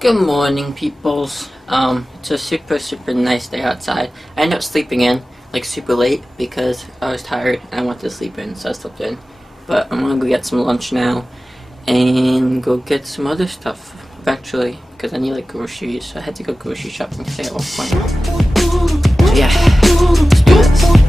Good morning, peoples. Um, it's a super, super nice day outside. I ended up sleeping in, like, super late because I was tired and I wanted to sleep in, so I slept in. But I'm gonna go get some lunch now and go get some other stuff eventually because I need, like, groceries. So I had to go grocery shopping today at one point. So, yeah, let's do this.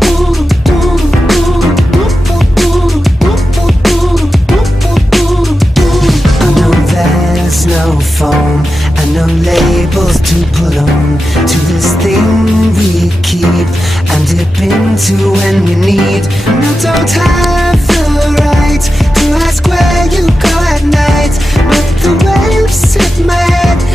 And I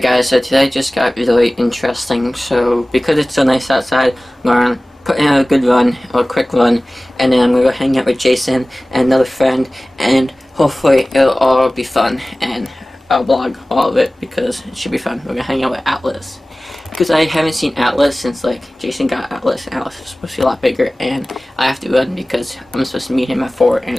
Alright guys, so today just got really interesting, so because it's so nice outside, I'm gonna put in a good run, or a quick run, and then I'm gonna go hang out with Jason and another friend, and hopefully it'll all be fun, and I'll vlog all of it because it should be fun. We're gonna hang out with Atlas. Because I haven't seen Atlas since like Jason got Atlas, and Atlas is supposed to be a lot bigger, and I have to run because I'm supposed to meet him at 4, and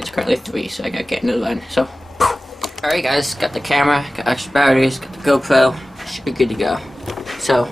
it's currently 3, so I gotta get into the run, so Alright guys, got the camera, got extra batteries, got the GoPro, should be good to go. So,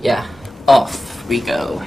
yeah, off we go.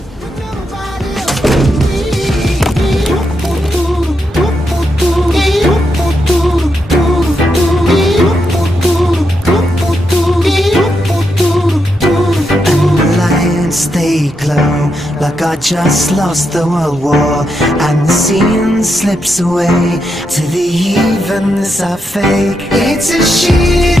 Just lost the world war and the scene slips away to the evenness I fake. It's a shit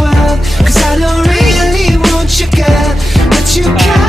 world cause I don't really want you girl but you can't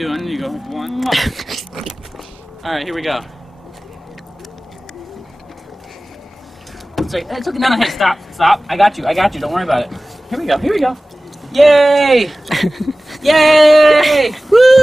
you, then you see how you're doing. You go one. All right, here we go. It's like, it's okay. No, no, hey, stop, stop. I got you. I got you. Don't worry about it. Here we go. Here we go. Yay! Yay! Woo!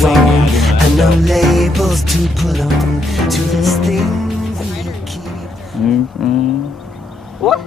Phone and no labels to put on to this thing we keep. What?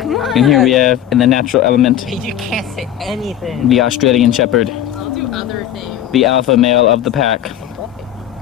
Come on. And here we have, in the natural element, You can't say anything. the Australian Shepherd, I'll do other things. the alpha male of the pack,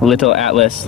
little Atlas.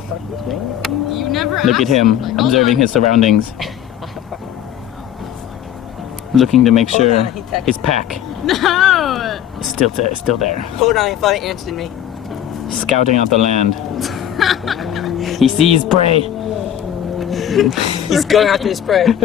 You never Look at him observing his surroundings, looking to make sure on, his pack No! is still, there, still there, Hold on, he thought he answered me. scouting out the land. he sees prey. He's going after his prey.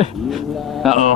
Uh oh.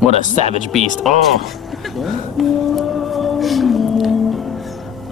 What a savage beast. Oh.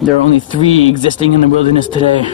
There are only three existing in the wilderness today.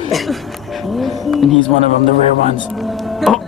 and he's one of them, the rare ones. Oh.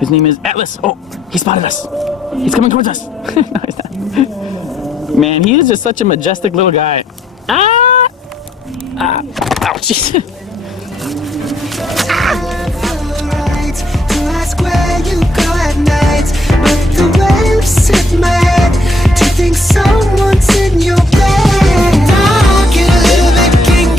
His name is Atlas. Oh, he spotted us. He's coming towards us. No. Man, he is just such a majestic little guy. Ah! Ah! Ouch!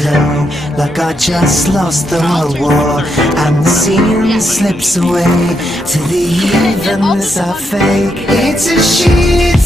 glow like I just lost the world war. And the scene slips away to the evenness I fake. It's a shit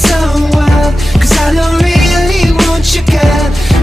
world cause I don't really want you girl